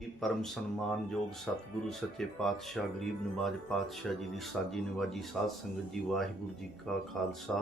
ਜੀ ਪਰਮ ਸਨਮਾਨਯੋਗ ਸਤਿਗੁਰੂ ਸੱਚੇ ਪਾਤਸ਼ਾਹ, ਗਰੀਬ ਨਿਵਾਜ ਪਾਤਸ਼ਾਹ ਜੀ ਦੀ ਸਾਜੀ ਨਿਵਾਜੀ ਸਾਧ ਸੰਗਤ ਜੀ, ਵਾਹਿਗੁਰੂ ਜੀ ਕਾ ਖਾਲਸਾ।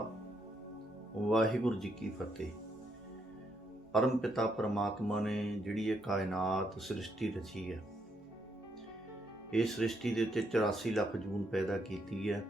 ਵਾਹਿਗੁਰੂ ਜੀ ਕੀ ਫਤਿਹ। ਪਰਮ ਪਿਤਾ ਪਰਮਾਤਮਾ ਨੇ ਜਿਹੜੀ ਇਹ ਕਾਇਨਾਤ ਸ੍ਰਿਸ਼ਟੀ ਰਚੀ ਹੈ, ਇਹ ਸ੍ਰਿਸ਼ਟੀ ਦੇ ਉੱਤੇ 84 ਲੱਖ ਜੂਨ ਪੈਦਾ ਕੀਤੀ ਹੈ।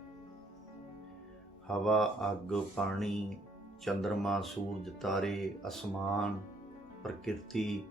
ਹਵਾ, ਅੱਗ, ਪਾਣੀ ਚੰ드ਰਮਾ ਸੂਰਜ, ਤਾਰੇ, ਅਸਮਾਨ, ਪ੍ਰਕਿਰਤੀ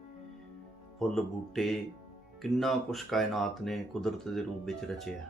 ਫੁੱਲ ਬੂਟੇ ਕਿੰਨਾ ਕੁਛ ਕਾਇਨਾਤ ਨੇ ਕੁਦਰਤ ਦੇ ਰੂਪ ਵਿੱਚ ਰਚਿਆ।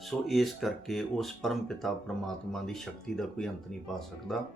ਸੋ ਇਸ ਕਰਕੇ ਉਸ ਪਰਮ ਪਿਤਾ ਪਰਮਾਤਮਾ ਦੀ ਸ਼ਕਤੀ ਦਾ ਕੋਈ ਅੰਤ ਨਹੀਂ ਪਾ ਸਕਦਾ।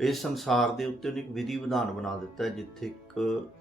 ਇਸ ਸੰਸਾਰ ਦੇ ਉੱਤੇ ਉਹਨੇ ਇੱਕ ਵਿਧੀ ਵਿਧਾਨ ਬਣਾ ਦਿੱਤਾ ਜਿੱਥੇ ਇੱਕ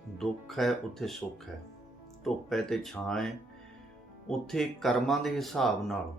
ਦੁੱਖ ਹੈ, ਉੱਥੇ ਸੁੱਖ ਹੈ। ਧੁੱਪ ਹੈ ਤੇ ਛਾਂ ਹੈ। ਉੱਥੇ ਕਰਮਾਂ ਦੇ ਹਿਸਾਬ ਨਾਲ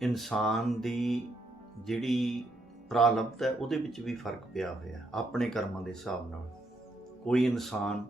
ਇਨਸਾਨ ਦੀ ਜਿਹੜੀ ਪ੍ਰਾਲਬਧ ਹੈ, ਉਹਦੇ ਵਿੱਚ ਵੀ ਫ਼ਰਕ ਪਿਆ ਹੋਇਆ ਆਪਣੇ ਕਰਮਾਂ ਦੇ ਹਿਸਾਬ ਨਾਲ। ਕੋਈ ਇਨਸਾਨ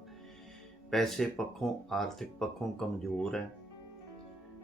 ਪੈਸੇ ਪੱਖੋਂ, ਆਰਥਿਕ ਪੱਖੋਂ ਕਮਜ਼ੋਰ ਹੈ,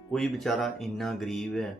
ਕੋਈ ਵਿਚਾਰਾ ਇੰਨਾ ਗਰੀਬ ਹੈ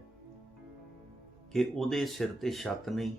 ਕਿ ਉਹਦੇ ਸਿਰ ਤੇ ਛੱਤ ਨਹੀਂ,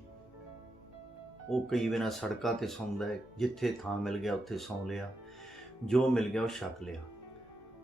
ਉਹ ਕਈ ਵਾਰ ਸੜਕਾਂ ਤੇ ਸੌਂਦਾ ਹੈ, ਜਿੱਥੇ ਥਾਂ ਮਿਲ ਗਿਆ ਉੱਥੇ ਸੌਂ ਲਿਆ, ਜੋ ਮਿਲ ਗਿਆ ਉਹ ਛਕ ਲਿਆ।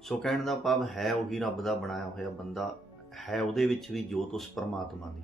ਸੋ ਕਹਿਣ ਦਾ ਭਾਵ ਹੈ ਉਹੀ ਰੱਬ ਦਾ ਬਣਾਇਆ ਹੋਇਆ ਬੰਦਾ ਹੈ ਉਹਦੇ ਵਿੱਚ ਵੀ ਜੋਤ ਉਸ ਪਰਮਾਤਮਾ ਦੀ।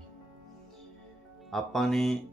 ਆਪਾਂ ਨੇ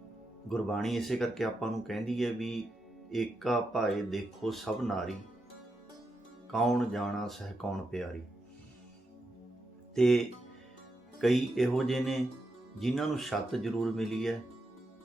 ਗੁਰਬਾਣੀ ਇਸੇ ਕਰਕੇ ਆਪਾਂ ਨੂੰ ਕਹਿੰਦੀ ਹੈ ਵੀ ਏਕਾ ਭਾਏ ਦੇਖੋ ਸਭ ਨਾਰੀ, ਕੌਣ ਜਾਣਾ ਸਹਿ ਕੌਣ ਪਿਆਰੀ। ਤੇ ਕਈ ਇਹੋ ਜਿਹੇ ਨੇ ਜਿਨ੍ਹਾਂ ਨੂੰ ਛੱਤ ਜ਼ਰੂਰ ਮਿਲੀ ਹੈ,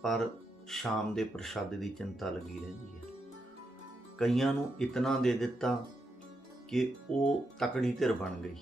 ਪਰ ਸ਼ਾਮ ਦੇ ਪ੍ਰਸ਼ਾਦ ਦੀ ਚਿੰਤਾ ਲੱਗੀ ਰਹਿੰਦੀ ਹੈ। ਕਈਆਂ ਨੂੰ ਇਤਨਾ ਦੇ ਦਿੱਤਾ ਕਿ ਉਹ ਤਕੜੀ ਧਿਰ ਬਣ ਗਈ।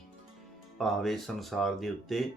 ਭਾਵੇਂ ਸੰਸਾਰ ਦੇ ਉੱਤੇ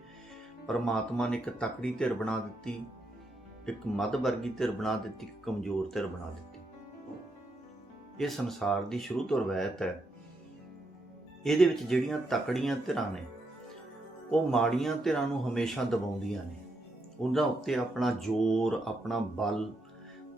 ਪਰਮਾਤਮਾ ਨੇ ਇੱਕ ਤਕੜੀ ਧਿਰ ਬਣਾ ਦਿੱਤੀ, ਇੱਕ ਮੱਧ ਵਰਗੀ ਧਿਰ ਬਣਾ ਦਿੱਤੀ, ਇੱਕ ਕਮਜ਼ੋਰ ਧਿਰ ਬਣਾ ਦਿੱਤੀ। ਇਹ ਸੰਸਾਰ ਦੀ ਸ਼ੁਰੂ ਤੋਂ ਰਵਾਇਤ ਹੈ। ਇਹਦੇ ਵਿੱਚ ਜਿਹੜੀਆਂ ਤਕੜੀਆਂ ਧਿਰਾਂ ਨੇ, ਉਹ ਮਾੜੀਆਂ ਧਿਰਾਂ ਨੂੰ ਹਮੇਸ਼ਾ ਦਬਾਉਂਦੀਆਂ ਨੇ। ਉਹਨਾਂ ਉੱਤੇ ਆਪਣਾ ਜ਼ੋਰ, ਆਪਣਾ ਬਲ,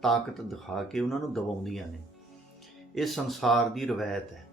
ਤਾਕਤ ਦਿਖਾ ਕੇ ਉਹਨਾਂ ਨੂੰ ਦਬਾਉਂਦੀਆਂ ਨੇ। ਇਹ ਸੰਸਾਰ ਦੀ ਰਵਾਇਤ ਹੈ।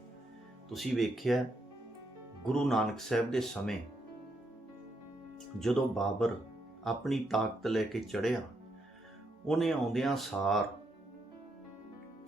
ਤੁਸੀਂ ਵੇਖਿਆ ਗੁਰੂ ਨਾਨਕ ਸਾਹਿਬ ਦੇ ਸਮੇਂ ਜਦੋਂ ਬਾਬਰ ਆਪਣੀ ਤਾਕਤ ਲੈ ਕੇ ਚੜਿਆ ਉਹਨੇ ਆਉਂਦਿਆਂ ਸਾਰ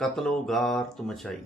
ਕਤਲੋ ਗਾਰਤ ਮਚਾਈ।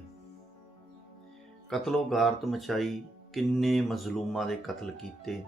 ਕਤਲੋ ਗਾਰਤ ਮਚਾਈ, ਕਿੰਨੇ ਮਜ਼ਲੂਮਾਂ ਦੇ ਕਤਲ ਕੀਤੇ,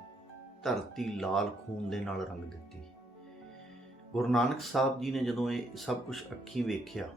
ਧਰਤੀ ਲਾਲ ਖੂਨ ਦੇ ਨਾਲ ਰੰਗ ਦਿੱਤੀ। ਗੁਰੂ ਨਾਨਕ ਸਾਹਿਬ ਜੀ ਨੇ ਜਦੋਂ ਇਹ ਸਭ ਕੁਝ ਅੱਖੀਂ ਵੇਖਿਆ,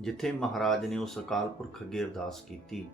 ਜਿੱਥੇ ਮਹਾਰਾਜ ਨੇ ਉਸ ਅਕਾਲ ਪੁਰਖ ਅੱਗੇ ਅਰਦਾਸ ਕੀਤੀ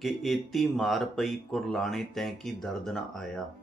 ਕਿ, ਏਤੀ ਮਾਰ ਪਈ ਕੁਰਲਾਣੇ ਤੈਂ ਕੀ ਦਰਦ ਨਾ ਆਇਆ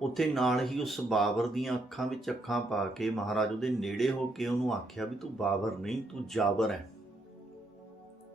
ਉੱਥੇ ਨਾਲ ਹੀ ਉਸ ਬਾਬਰ ਦੀਆਂ ਅੱਖਾਂ ਵਿੱਚ ਅੱਖਾਂ ਪਾ ਕੇ ਮਹਾਰਾਜ ਉਹਦੇ ਨੇੜੇ ਹੋ ਕੇ ਉਹਨੂੰ ਆਖਿਆ ਵੀ ਤੂੰ ਬਾਬਰ ਨਹੀਂ, ਤੂੰ ਜਾਬਰ ਹੈ।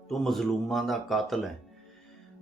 ਤੂੰ ਮਜ਼ਲੂਮਾਂ ਦਾ ਕਾਤਲ ਹੈ।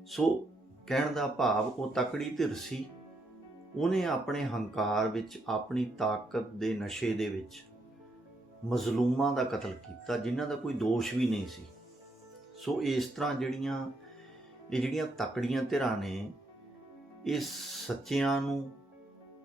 ਸੋ ਕਹਿਣ ਦਾ ਭਾਵ ਉਹ ਤਕੜੀ ਧਿਰ ਸੀ। ਉਹਨੇ ਆਪਣੇ ਹੰਕਾਰ ਵਿੱਚ ਆਪਣੀ ਤਾਕਤ ਦੇ ਨਸ਼ੇ ਦੇ ਵਿੱਚ ਮਜ਼ਲੂਮਾਂ ਦਾ ਕਤਲ ਕੀਤਾ, ਜਿਨ੍ਹਾਂ ਦਾ ਕੋਈ ਦੋਸ਼ ਵੀ ਨਹੀਂ ਸੀ। ਸੋ ਇਸ ਤਰ੍ਹਾਂ ਜਿਹੜੀਆਂ, ਇਹ ਜਿਹੜੀਆਂ ਤਕੜੀਆਂ ਧਿਰਾਂ ਨੇ, ਇਹ ਸੱਚਿਆਂ ਨੂੰ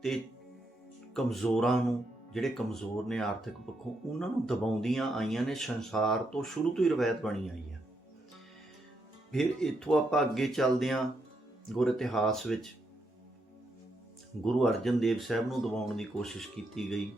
ਤੇ ਕਮਜ਼ੋਰਾਂ ਨੂੰ, ਜਿਹੜੇ ਕਮਜ਼ੋਰ ਨੇ ਆਰਥਿਕ ਪੱਖੋਂ, ਉਹਨਾਂ ਨੂੰ ਦਬਾਉਂਦੀਆਂ ਆਈਆਂ ਨੇ, ਸੰਸਾਰ ਤੋਂ ਸ਼ੁਰੂ ਤੋਂ ਹੀ ਰਵਾਇਤ ਬਣੀ ਆਈ ਹੈ ਫਿਰ ਇੱਥੋਂ ਆਪਾਂ ਅੱਗੇ ਚੱਲਦੇ ਹਾਂ ਗੁਰ ਇਤਿਹਾਸ ਵਿੱਚ। ਗੁਰੂ ਅਰਜਨ ਦੇਵ ਸਾਹਿਬ ਨੂੰ ਦਬਾਉਣ ਦੀ ਕੋਸ਼ਿਸ਼ ਕੀਤੀ ਗਈ।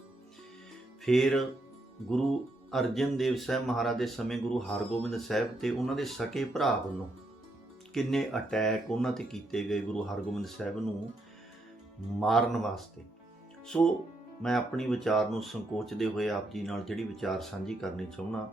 ਫਿਰ ਗੁਰੂ ਅਰਜਨ ਦੇਵ ਸਾਹਿਬ ਮਹਾਰਾਜ ਦੇ ਸਮੇਂ ਗੁਰੂ ਹਰਗੋਬਿੰਦ ਸਾਹਿਬ ਤੇ ਉਹਨਾਂ ਦੇ ਸਕੇ ਭਰਾ ਵੱਲੋਂ ਕਿੰਨੇ ਅਟੈਕ ਉਹਨਾਂ ਤੇ ਕੀਤੇ ਗਏ ਗੁਰੂ ਹਰਗੋਬਿੰਦ ਸਾਹਿਬ ਨੂੰ। ਮਾਰਨ ਵਾਸਤੇ। ਸੋ ਮੈਂ ਆਪਣੀ ਵਿਚਾਰ ਨੂੰ ਸੰਕੋਚਦੇ ਹੋਏ ਆਪ ਜੀ ਨਾਲ ਜਿਹੜੀ ਵਿਚਾਰ ਸਾਂਝੀ ਕਰਨੀ ਚਾਹੁੰਦਾ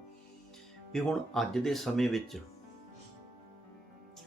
ਵੀ ਹੁਣ ਅੱਜ ਦੇ ਸਮੇਂ ਵਿੱਚ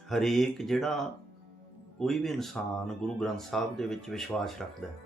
ਹਰੇਕ ਜਿਹੜਾ ਕੋਈ ਵੀ ਇਨਸਾਨ ਗੁਰੂ ਗ੍ਰੰਥ ਸਾਹਿਬ ਦੇ ਵਿੱਚ ਵਿਸ਼ਵਾਸ ਰੱਖਦਾ ਹੈ,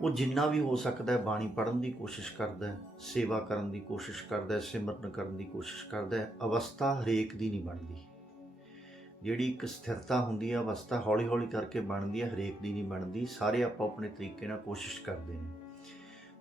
ਉਹ ਜਿੰਨਾ ਵੀ ਹੋ ਸਕਦਾ ਹੈ ਬਾਣੀ ਪੜ੍ਹਨ ਦੀ ਕੋਸ਼ਿਸ਼ ਕਰਦਾ ਹੈ, ਸੇਵਾ ਕਰਨ ਦੀ ਕੋਸ਼ਿਸ਼ ਕਰਦਾ ਹੈ, ਸਿਮਰਨ ਕਰਨ ਦੀ ਕੋਸ਼ਿਸ਼ ਕਰਦਾ ਹੈ, ਅਵਸਥਾ ਹਰੇਕ ਦੀ ਨਹੀਂ ਬਣਦੀ। ਜਿਹੜੀ ਇੱਕ ਸਥਿਰਤਾ ਹੁੰਦੀ ਹੈ ਅਵਸਥਾ ਹੌਲੀ ਹੌਲੀ ਕਰਕੇ ਬਣਦੀ ਹੈ ਹਰੇਕ ਦੀ ਨਹੀਂ ਬਣਦੀ, ਸਾਰੇ ਆਪੋ ਆਪਣੇ ਤਰੀਕੇ ਨਾਲ ਕੋਸ਼ਿਸ਼ ਕਰਦੇ ਨੇ।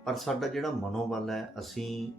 ਪਰ ਸਾਡਾ ਜਿਹੜਾ ਮਨੋਬਲ ਹੈ, ਅਸੀਂ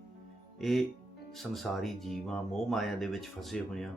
ਇਹ ਸੰਸਾਰੀ ਜੀਵਾਂ, ਮੋਹ ਮਾਇਆ ਦੇ ਵਿੱਚ ਫਸੇ ਹੋਏ ਹਾਂ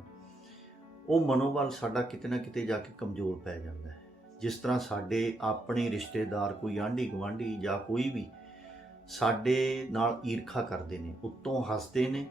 ਉਹ ਮਨੋਬਲ ਸਾਡਾ ਕਿਤੇ ਨਾ ਕਿਤੇ ਜਾ ਕੇ ਕਮਜ਼ੋਰ ਪੈ ਜਾਂਦਾ ਹੈ। ਜਿਸ ਤਰ੍ਹਾਂ ਸਾਡੇ ਆਪਣੇ ਰਿਸ਼ਤੇਦਾਰ ਕੋਈ ਆਂਢੀ ਗੁਆਂਢੀ ਜਾਂ ਕੋਈ ਵੀ ਸਾਡੇ ਨਾਲ ਈਰਖਾ ਕਰਦੇ ਨੇ, ਉੱਤੋਂ ਹੱਸਦੇ ਨੇ,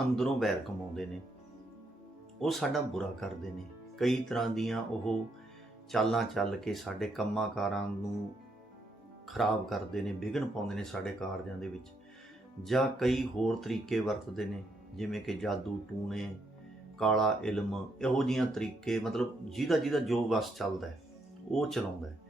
ਅੰਦਰੋਂ ਵੈਰ ਕਮਾਉਂਦੇ ਨੇ ਉਹ ਸਾਡਾ ਬੁਰਾ ਕਰਦੇ ਨੇ। ਕਈ ਤਰ੍ਹਾਂ ਦੀਆਂ ਉਹ ਚਾਲਾਂ ਚੱਲ ਕੇ ਸਾਡੇ ਕੰਮਾਂ ਕਾਰਾਂ ਨੂੰ ਖਰਾਬ ਕਰਦੇ ਨੇ, ਵਿਘਨ ਪਾਉਂਦੇ ਨੇ ਸਾਡੇ ਕਾਰਜਾਂ ਦੇ ਵਿੱਚ। ਜਾਂ ਕਈ ਹੋਰ ਤਰੀਕੇ ਵਰਤਦੇ ਨੇ, ਜਿਵੇਂ ਕਿ ਜਾਦੂ, ਟੂਣੇ, ਕਾਲਾ ਇਲਮ, ਇਹੋ ਜੀਆਂ ਤਰੀਕੇ, ਮਤਲਬ ਜਿਹਦਾ ਜਿਹਦਾ ਜੋ ਵਸ ਚੱਲਦਾ ਹੈ, ਉਹ ਚਲਾਉਂਦਾ ਹੈ।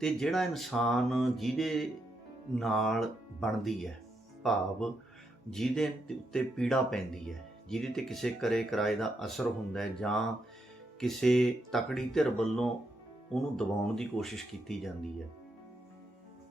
ਤੇ ਜਿਹੜਾ ਇਨਸਾਨ ਜਿਹਦੇ ਨਾਲ ਬਣਦੀ ਹੈ ਭਾਵ, ਜਿਹਦੇ ਉੱਤੇ ਪੀੜਾ ਪੈਂਦੀ ਹੈ ਜਿਹਦੇ ਤੇ ਕਿਸੇ ਕਰੇ ਕਿਰਾਏ ਦਾ ਅਸਰ ਹੁੰਦਾ ਹੈ ਜਾਂ ਕਿਸੇ ਤਕੜੀ ਧਿਰ ਵੱਲੋਂ ਉਹਨੂੰ ਦਬਾਉਣ ਦੀ ਕੋਸ਼ਿਸ਼ ਕੀਤੀ ਜਾਂਦੀ ਹੈ।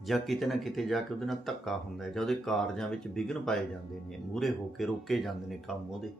ਜਾਂ ਕਿਤੇ ਨਾ ਕਿਤੇ ਜਾ ਕੇ ਉਹਦੇ ਨਾਲ ਧੱਕਾ ਹੁੰਦਾ ਹੈ ਜਾਂ ਉਹਦੇ ਕਾਰਜਾਂ ਵਿੱਚ ਵਿਘਨ ਪਾਏ ਜਾਂਦੇ ਨੇ ਮੂਰੇ ਹੋ ਕੇ ਰੋਕੇ ਜਾਂਦੇ ਨੇ ਕੰਮ ਉਹਦੇ,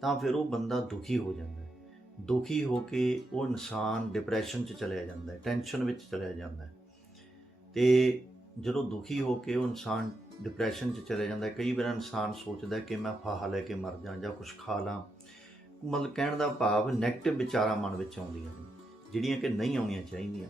ਤਾਂ ਫਿਰ ਉਹ ਬੰਦਾ ਦੁਖੀ ਹੋ ਜਾਂਦਾ ਹੈ। ਦੁਖੀ ਹੋ ਕੇ ਉਹ ਇਨਸਾਨ ਡਿਪਰੈਸ਼ਨ 'ਚ ਚਲਿਆ ਜਾਂਦਾ ਹੈ ਟੈਨਸ਼ਨ ਵਿੱਚ ਚਲਿਆ ਜਾਂਦਾ ਹੈ। ਤੇ ਜਦੋਂ ਦੁਖੀ ਹੋ ਕੇ ਉਹ ਇਨਸਾਨ ਡਿਪਰੈਸ਼ਨ 'ਚ ਚਲੇ ਜਾਂਦਾ ਕਈ ਵਾਰ ਇਨਸਾਨ ਸੋਚਦਾ ਕਿ ਮੈਂ ਫਾਹਾ ਲੈ ਕੇ ਮਰ ਜਾਂ ਜਾਂ ਕੁਝ ਖਾ ਲਾਂ। ਮਤਲਬ ਕਹਿਣ ਦਾ ਭਾਵ 네ਗੇਟਿਵ ਵਿਚਾਰਾਂ ਮਨ ਵਿੱਚ ਆਉਂਦੀਆਂ ਨੇ, ਜਿਹੜੀਆਂ ਕਿ ਨਹੀਂ ਆਉਣੀਆਂ ਚਾਹੀਦੀਆਂ।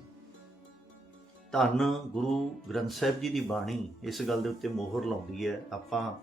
ਧੰਨ ਗੁਰੂ ਗ੍ਰੰਥ ਸਾਹਿਬ ਜੀ ਦੀ ਬਾਣੀ ਇਸ ਗੱਲ ਦੇ ਉੱਤੇ ਮੋਹਰ ਲਾਉਂਦੀ ਹੈ। ਆਪਾਂ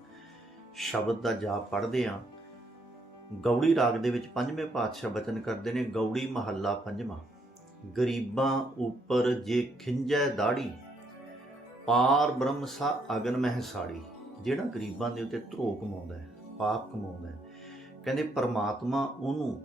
ਸ਼ਬਦ ਦਾ ਜਾਪ ਪੜ੍ਹਦੇ ਹਾਂ। ਗੌੜੀ ਰਾਗ ਦੇ ਵਿੱਚ ਪੰਜਵੇਂ ਪਾਤਸ਼ਾਹ ਬਚਨ ਕਰਦੇ ਨੇ ਗੌੜੀ ਮਹੱਲਾ ਪੰਜਵਾਂ, ਗਰੀਬਾਂ ਉੱਪਰ ਜੇ ਖਿੰਜੈ ਦਾੜੀ ਪਾਰ ਬ੍ਰਹਮ ਸਾ ਅਗਨ ਮਹਿ ਸਾੜੀ। ਜਿਹੜਾ ਗਰੀਬਾਂ ਦੇ ਉੱਤੇ ਧਰੋ ਕਮਾਉਂਦਾ ਹੈ, ਪਾਪ ਕਮਾਉਂਦਾ ਹੈ, ਕਹਿੰਦੇ ਪਰਮਾਤਮਾ ਉਹਨੂੰ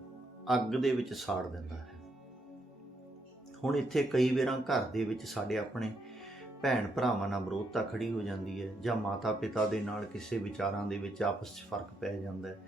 ਅੱਗ ਦੇ ਵਿੱਚ ਸਾੜ ਦਿੰਦਾ ਹੈ। ਹੁਣ ਇੱਥੇ ਕਈ ਵਾਰਾਂ ਘਰ ਦੇ ਵਿੱਚ ਸਾਡੇ ਆਪਣੇ ਭੈਣ ਭਰਾਵਾਂ ਨਾਲ ਵਿਰੋਧਤਾ ਖੜੀ ਹੋ ਜਾਂਦੀ ਹੈ, ਜਾਂ ਮਾਤਾ ਪਿਤਾ ਦੇ ਨਾਲ ਕਿਸੇ ਵਿਚਾਰਾਂ ਦੇ ਵਿੱਚ ਆਪਸ 'ਚ ਫ਼ਰਕ ਪੈ ਜਾਂਦਾ ਹੈ।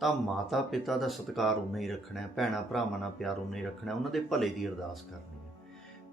ਤਾਂ ਮਾਤਾ ਪਿਤਾ ਦਾ ਸਤਿਕਾਰ ਉਨਾ ਹੀ ਰੱਖਣਾ ਹੈ, ਭੈਣਾ ਭਰਾਵਾਂ ਨਾਲ ਪਿਆਰ ਉਨਾ ਹੀ ਰੱਖਣਾ ਉਹਨਾਂ ਦੇ ਭਲੇ ਦੀ ਅਰਦਾਸ ਕਰਨੀ ਹੈ।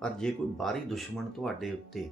ਪਰ ਜੇ ਕੋਈ ਬਾਹਰੀ ਦੁਸ਼ਮਣ ਤੁਹਾਡੇ ਉੱਤੇ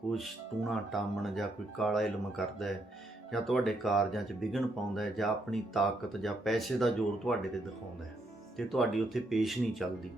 ਕੁਝ ਟੂਣਾ ਟਾਮਣ ਜਾਂ ਕੋਈ ਕਾਲਾ ਇਲਮ ਕਰਦਾ ਹੈ ਜਾਂ ਤੁਹਾਡੇ ਕਾਰਜਾਂ 'ਚ ਵਿਘਨ ਪਾਉਂਦਾ ਹੈ ਜਾਂ ਆਪਣੀ ਤਾਕਤ ਜਾਂ ਪੈਸੇ ਦਾ ਜ਼ੋਰ ਤੁਹਾਡੇ ਤੇ ਦਿਖਾਉਂਦਾ ਹੈ ਤੇ ਤੁਹਾਡੀ ਉੱਥੇ ਪੇਸ਼ ਨਹੀਂ ਚੱਲਦੀ,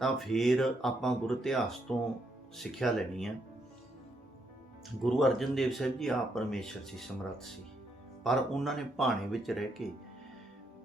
ਤਾਂ ਫਿਰ ਆਪਾਂ ਗੁਰੂ ਇਤਿਹਾਸ ਤੋਂ ਸਿੱਖਿਆ ਲੈਣੀ ਹੈ। ਗੁਰੂ ਅਰਜਨ ਦੇਵ ਸਾਹਿਬ ਜੀ ਆਪ ਪਰਮੇਸ਼ਰ ਸੀ, ਸਮਰੱਥ ਸੀ, ਪਰ ਉਹਨਾਂ ਨੇ ਭਾਣੇ ਵਿੱਚ ਰਹਿ ਕੇ,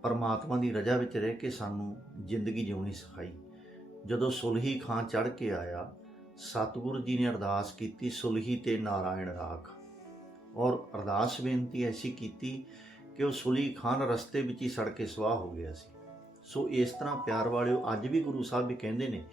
ਪਰਮਾਤਮਾ ਦੀ ਰਜ਼ਾ ਵਿੱਚ ਰਹਿ ਕੇ ਸਾਨੂੰ ਜ਼ਿੰਦਗੀ ਜਿਉਣੀ ਸਿਖਾਈ। ਜਦੋਂ ਸੁਲਹੀ ਖਾਂ ਚੜ ਕੇ ਆਇਆ ਸਤਿਗੁਰੂ ਜੀ ਨੇ ਅਰਦਾਸ ਕੀਤੀ, ਸੁਲਹੀ ਤੇ ਨਾਰਾਇਣ ਰਾਖ। ਔਰ ਅਰਦਾਸ ਬੇਨਤੀ ਐਸੀ ਕੀਤੀ ਕਿ ਉਹ ਸੁਲੀ ਖਾਨ ਰਸਤੇ ਵਿੱਚ ਹੀ ਸੜ ਕੇ ਸਵਾਹ ਹੋ ਗਿਆ ਸੀ। ਸੋ ਇਸ ਤਰ੍ਹਾਂ ਪਿਆਰ ਵਾਲਿਓ, ਅੱਜ ਵੀ ਗੁਰੂ ਸਾਹਿਬ ਵੀ ਕਹਿੰਦੇ ਨੇ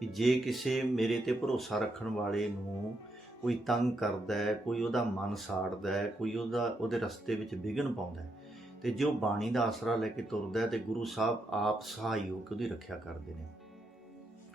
ਕਿ ਜੇ ਕਿਸੇ ਮੇਰੇ ਤੇ ਭਰੋਸਾ ਰੱਖਣ ਵਾਲੇ ਨੂੰ ਕੋਈ ਤੰਗ ਕਰਦਾ ਹੈ, ਕੋਈ ਉਹਦਾ ਮਨ ਸਾੜਦਾ ਹੈ, ਕੋਈ ਉਹਦਾ, ਉਹਦੇ ਰਸਤੇ ਵਿੱਚ ਵਿਘਨ ਪਾਉਂਦਾ ਹੈ, ਤੇ ਜੋ ਬਾਣੀ ਦਾ ਆਸਰਾ ਲੈ ਕੇ ਤੁਰਦਾ ਹੈ, ਤੇ ਗੁਰੂ ਸਾਹਿਬ ਆਪ ਸਹਾਈ ਹੋ ਕੇ ਉਹਦੀ ਰੱਖਿਆ ਕਰਦੇ ਨੇ।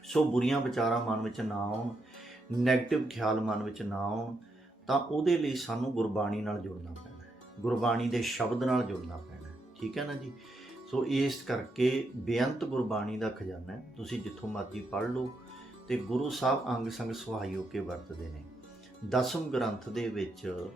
ਸੋ ਬੁਰੀਆਂ ਵਿਚਾਰਾਂ ਮਨ ਵਿੱਚ ਨਾ ਆਉਣ ਨੈਗੇਟਿਵ ਖਿਆਲ ਮਨ ਵਿੱਚ ਨਾ ਆਉਣ, ਤਾਂ ਉਹਦੇ ਲਈ ਸਾਨੂੰ ਗੁਰਬਾਣੀ ਨਾਲ ਜੁੜਨਾ ਪੈਣਾ ਹੈ। ਗੁਰਬਾਣੀ ਦੇ ਸ਼ਬਦ ਨਾਲ ਜੁੜਨਾ ਪੈਣਾ ਹੈ। ਠੀਕ ਹੈ ਨਾ ਜੀ? ਸੋ ਇਸ ਕਰਕੇ ਬੇਅੰਤ ਗੁਰਬਾਣੀ ਦਾ ਖਜ਼ਾਨਾ ਹੈ। ਤੁਸੀਂ ਜਿੱਥੋਂ ਮਰਜ਼ੀ ਪੜ੍ਹ ਲਓ ਤੇ ਗੁਰੂ ਸਾਹਿਬ ਅੰਗ ਸੰਗ ਸਹਾਈ ਹੋ ਕੇ ਵਰਤਦੇ ਨੇ। ਦਸਮ ਗ੍ਰੰਥ ਦੇ ਵਿੱਚ,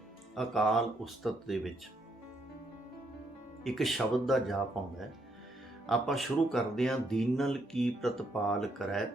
ਅਕਾਲ ਉਸਤਤ ਦੇ ਵਿੱਚ ਇੱਕ ਸ਼ਬਦ ਦਾ ਜਾਪ ਆਉਂਦਾ ਹੈ। ਆਪਾਂ ਸ਼ੁਰੂ ਕਰਦੇ ਹਾਂ, ਦੀਨਲ ਕੀ ਪ੍ਰਤਪਾਲ ਕਰੈ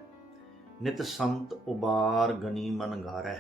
ਨਿਤ ਸੰਤ ਉਬਾਰ ਗਨੀ ਮਨ ਗਾਰੈ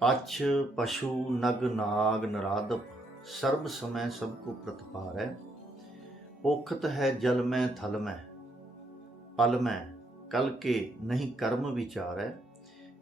ਪਛ ਪਸ਼ੂ ਨਗ ਨਾਗ ਨਰਾਦਪ ਸਰਬ ਸਮੈ ਸਭ ਕੋ ਪ੍ਰਤਪਾਰੈ ਔਖਤ ਹੈ ਜਲ ਮੈਂ ਥਲ ਮੈਂ, ਪਲ ਮੈਂ ਕਲ ਕੇ ਨਹੀਂ ਕਰਮ ਵਿਚਾਰੈ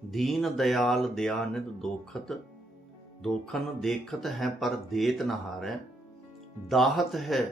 ਦੀਨ ਦਇਆਲ ਦਇਆ ਨਿਤ ਦੋਖਤ, ਦੋਖਨ ਦੇਖਤ ਹੈ ਪਰ ਦੇਤ ਨਹਾਰੈ ਦਾਹਤ ਹੈ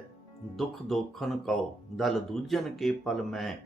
ਦੁਖ ਦੋਖਨ ਕਉ, ਦਲ ਦੂਜਨ ਕੇ ਪਲ ਮੈਂ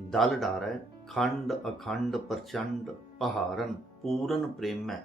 ਦਲ ਡਾਰੈ, ਖੰਡ ਅਖੰਡ ਪ੍ਰਚੰਡ ਪਹਾਰਨ, ਪੂਰਨ ਪ੍ਰੇਮੈ।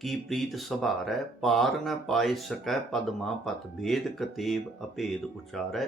ਕੀ ਪ੍ਰੀਤ ਸੁਭਾਰੈ, ਪਾਰ ਨ ਪਾਏ ਸਕੈ ਪਦਮਾ ਪਤ, ਭੇਦ ਕਤੇਬ ਅਭੇਦ ਉਚਾਰੈ।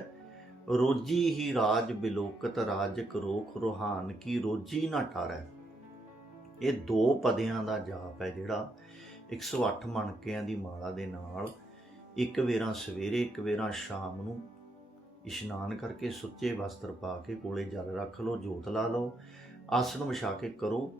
ਰੋਜੀ ਹੀ ਰਾਜ ਬਿਲੋਕਤ, ਰਾਜਕ ਰੋਖ ਰੋਹਾਨ, ਕੀ ਰੋਜੀ ਨਾ ਟਾਰੈ। ਇਹ ਦੋ ਪਦਿਆਂ ਦਾ ਜਾਪ ਹੈ ਜਿਹੜਾ 108 ਮਣਕਿਆਂ ਦੀ ਮਾਲਾ ਦੇ ਨਾਲ ਇੱਕ ਵੇਰਾ ਸਵੇਰੇ, ਇੱਕ ਵੇਰਾ ਸ਼ਾਮ ਨੂੰ ਇਸ਼ਨਾਨ ਕਰਕੇ ਸੁੱਚੇ ਵਸਤਰ ਪਾ ਕੇ ਕੋਲੇ ਜਲ ਰੱਖ ਲਓ, ਜੋਤ ਲਾ ਲਓ, ਆਸਣ ਵਿਛਾ ਕੇ ਕਰੋ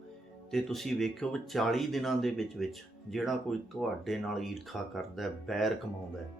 ਤੇ ਤੁਸੀਂ ਵੇਖਿਓ ਵੀ 40 ਦਿਨਾਂ ਦੇ ਵਿੱਚ ਵਿੱਚ ਜਿਹੜਾ ਕੋਈ ਤੁਹਾਡੇ ਨਾਲ ਈਰਖਾ ਕਰਦਾ ਹੈ, ਬੈਰ ਕਮਾਉਂਦਾ ਹੈ,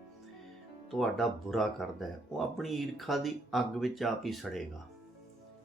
ਤੁਹਾਡਾ ਬੁਰਾ ਕਰਦਾ ਹੈ, ਉਹ ਆਪਣੀ ਈਰਖਾ ਦੀ ਅੱਗ ਵਿੱਚ ਆਪ ਹੀ ਸੜੇਗਾ।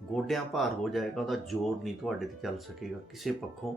ਗੋਡਿਆਂ ਭਾਰ ਹੋ ਜਾਏਗਾ, ਉਹਦਾ ਜ਼ੋਰ ਨਹੀਂ ਤੁਹਾਡੇ ਤੇ ਚੱਲ ਸਕੇਗਾ, ਕਿਸੇ ਪੱਖੋਂ।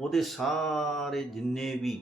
ਉਹਦੇ ਸਾਰੇ ਜਿੰਨੇ ਵੀ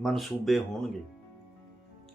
ਮਨਸੂਬੇ ਹੋਣਗੇ,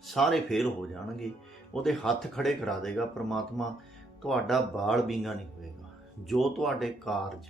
ਸਾਰੇ ਫੇਲ ਹੋ ਜਾਣਗੇ। ਉਹਦੇ ਹੱਥ ਖੜੇ ਕਰਾ ਦੇਗਾ ਪ੍ਰਮਾਤਮਾ, ਤੁਹਾਡਾ ਬਾਲ ਬਿੰਗਾ ਨਹੀਂ ਹੋਏਗਾ। ਜੋ ਤੁਹਾਡੇ ਕਾਰਜ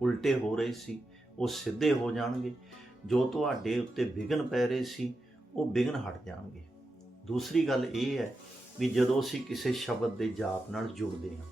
ਉਲਟੇ ਹੋ ਰਹੇ ਸੀ, ਉਹ ਸਿੱਧੇ ਹੋ ਜਾਣਗੇ। ਜੋ ਤੁਹਾਡੇ ਉੱਤੇ ਵਿਘਨ ਪੈ ਰਹੇ ਸੀ, ਉਹ ਵਿਘਨ ਹਟ ਜਾਣਗੇ। ਦੂਸਰੀ ਗੱਲ ਇਹ ਹੈ ਵੀ ਜਦੋਂ ਅਸੀਂ ਕਿਸੇ ਸ਼ਬਦ ਦੇ ਜਾਪ ਨਾਲ ਜੁੜਦੇ ਹਾਂ,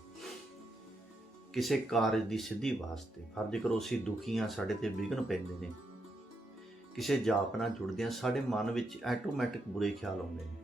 ਕਿਸੇ ਕਾਰਜ ਦੀ ਸਿੱਧੀ ਵਾਸਤੇ ਫਰਜ਼ ਕਰੋ ਅਸੀਂ ਦੁਖੀ ਹਾਂ, ਸਾਡੇ ਤੇ ਵਿਘਨ ਪੈਂਦੇ ਨੇ, ਕਿਸੇ ਜਾਪ ਨਾਲ ਜੁੜਦੇ ਹਾਂ, ਸਾਡੇ ਮਨ ਵਿੱਚ ਆਟੋਮੈਟਿਕ ਬੁਰੇ ਖਿਆਲ ਆਉਂਦੇ ਨੇ।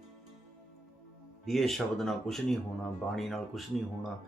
ਵੀ ਇਹ ਸ਼ਬਦ ਨਾਲ ਕੁਝ ਨਹੀਂ ਹੋਣਾ, ਬਾਣੀ ਨਾਲ ਕੁਝ ਨਹੀਂ ਹੋਣਾ,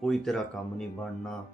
ਕੋਈ ਤੇਰਾ ਕੰਮ ਨਹੀਂ ਬਣਨਾ,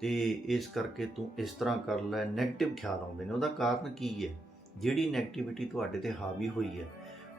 ਤੇ ਇਸ ਕਰਕੇ ਤੂੰ ਇਸ ਤਰ੍ਹਾਂ ਕਰ ਲੈ। ਨੈਗੇਟਿਵ ਖਿਆਲ ਆਉਂਦੇ ਨੇ। ਉਹਦਾ ਕਾਰਨ ਕੀ ਹੈ? ਜਿਹੜੀ ਨੈਗੇਟਿਵਿਟੀ ਤੁਹਾਡੇ ਤੇ ਹਾਵੀ ਹੋਈ ਹੈ,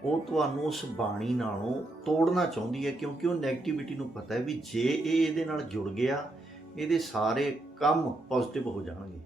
ਉਹ ਤੁਹਾਨੂੰ ਉਸ ਬਾਣੀ ਨਾਲੋਂ ਤੋੜਨਾ ਚਾਹੁੰਦੀ ਹੈ, ਕਿਉਂਕਿ ਉਹ ਨੈਗੇਟਿਵਿਟੀ ਨੂੰ ਪਤਾ ਹੈ ਵੀ ਜੇ ਇਹ ਇਹਦੇ ਨਾਲ ਜੁੜ ਗਿਆ, ਇਹਦੇ ਸਾਰੇ ਕੰਮ ਪੋਜ਼ਿਟਿਵ ਹੋ ਜਾਣਗੇ।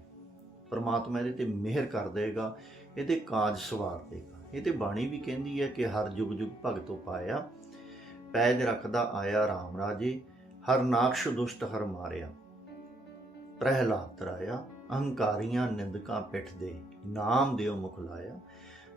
ਪਰਮਾਤਮਾ ਇਹਦੇ ਤੇ ਮਿਹਰ ਕਰ ਦੇਗਾ, ਇਹਦੇ ਕਾਜ ਸਵਾਰ ਦੇਗਾ। ਇਹ ਤੇ ਬਾਣੀ ਵੀ ਕਹਿੰਦੀ ਹੈ ਕਿ ਹਰ ਜੁਗ ਜੁਗ ਭਗਤੋਂ ਪਾਇਆ ਪੈਜ ਰੱਖਦਾ ਆਇਆ RAM ਰਾਜੇ, ਹਰ ਨਾਕਸ਼ ਦੁਸ਼ਟ ਹਰ ਮਾਰਿਆ। ਪ੍ਰਹਿਲਾਦ ਤਰਾਇਆ ਅਹੰਕਾਰੀਆਂ ਨਿੰਦਕਾਂ ਪਿੱਠ ਦੇ ਨਾਮ ਦਿਓ ਮੁਖ ਲਾਇਆ।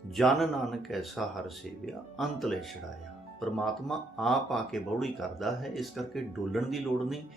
ਜਨ ਨਾਨਕ ਐਸਾ ਹਰ ਸੇਵਿਆ, ਅੰਤ ਲੈ ਛੜਾਇਆ ਪਰਮਾਤਮਾ ਆਪ ਆ ਕੇ ਬੌੜੀ ਕਰਦਾ ਹੈ, ਇਸ ਕਰਕੇ ਡੋਲਣ ਦੀ ਲੋੜ ਨਹੀਂ।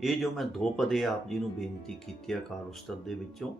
ਇਹ ਜੋ ਮੈਂ ਦੋ ਪਦੇ ਆਪ ਜੀ ਨੂੰ ਬੇਨਤੀ ਕੀਤੀ ਆ ਕਾਰ ਉਸਤਤ ਦੇ ਵਿੱਚੋਂ,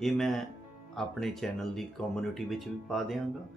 ਇਹ ਮੈਂ ਆਪਣੇ ਚੈਨਲ ਦੀ ਕਮਿਊਨਿਟੀ ਵਿੱਚ ਵੀ ਪਾ ਦਿਆਂਗਾ।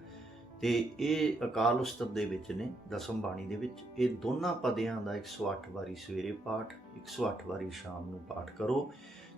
ਤੇ ਇਹ ਅਕਾਲ ਉਸਤਤ ਦੇ ਵਿੱਚ ਨੇ, ਦਸਮ ਬਾਣੀ ਦੇ ਵਿੱਚ। ਇਹ ਦੋਨਾਂ ਪਦਿਆਂ ਦਾ 108 ਵਾਰੀ ਸਵੇਰੇ ਪਾਠ 108 ਵਾਰੀ ਸ਼ਾਮ ਨੂੰ ਪਾਠ ਕਰੋ।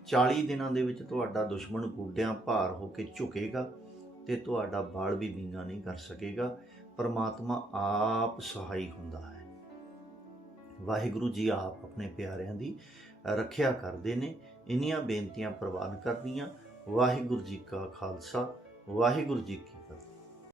40 ਦਿਨਾਂ ਦੇ ਵਿੱਚ ਤੁਹਾਡਾ ਦੁਸ਼ਮਣ ਗੋਡਿਆਂ ਭਾਰ ਹੋ ਕੇ ਝੁਕੇਗਾ ਤੇ ਤੁਹਾਡਾ ਬਾਲ ਵੀ ਵਿੰਗਾ ਨਹੀਂ ਕਰ ਸਕੇਗਾ। ਪਰਮਾਤਮਾ ਆਪ ਸਹਾਈ ਹੁੰਦਾ ਹੈ। ਵਾਹਿਗੁਰੂ ਜੀ ਆਪ ਆਪਣੇ ਪਿਆਰਿਆਂ ਦੀ ਰੱਖਿਆ ਕਰਦੇ ਨੇ। ਇੰਨੀਆਂ ਬੇਨਤੀਆਂ ਪ੍ਰਵਾਨ ਕਰਦੀਆਂ ਵਾਹਿਗੁਰੂ ਜੀ ਕਾ ਖਾਲਸਾ, ਵਾਹਿਗੁਰੂ ਜੀ ਕੀ